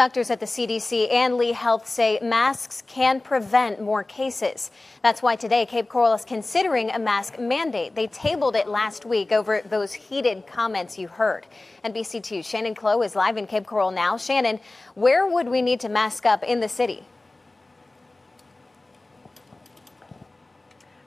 Doctors at the CDC and Lee Health say masks can prevent more cases. That's why today Cape Coral is considering a mask mandate. They tabled it last week over those heated comments you heard. NBC2 Shannon Clow is live in Cape Coral now. Shannon, where would we need to mask up in the city?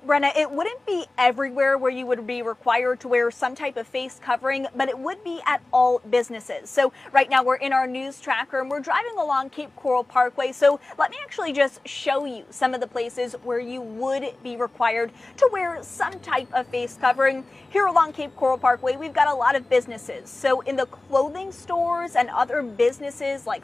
Brenna, it wouldn't be everywhere where you would be required to wear some type of face covering, but it would be at all businesses. So right now we're in our news tracker and we're driving along Cape Coral Parkway. So let me actually just show you some of the places where you would be required to wear some type of face covering. Here along Cape Coral Parkway, we've got a lot of businesses. So in the clothing stores and other businesses like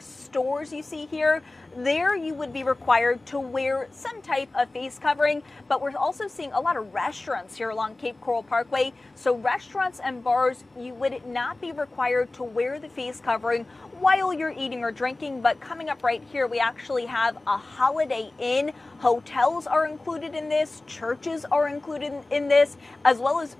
stores you see here, there you would be required to wear some type of face covering, but we're also seeing a lot of restaurants here along Cape Coral Parkway. So restaurants and bars, you would not be required to wear the face covering while you're eating or drinking. But coming up right here, we actually have a Holiday Inn. Hotels are included in this, churches are included in this, as well as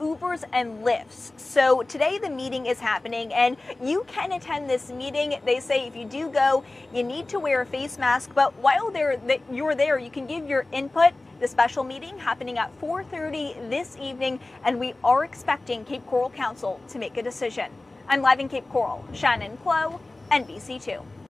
Ubers and Lyfts. So today the meeting is happening and you can attend this meeting. They say if you do go, you need to wear a face mask, but while they're, you're there, you can give your input the special meeting happening at 4.30 this evening, and we are expecting Cape Coral Council to make a decision. I'm live in Cape Coral. Shannon Clow, NBC2.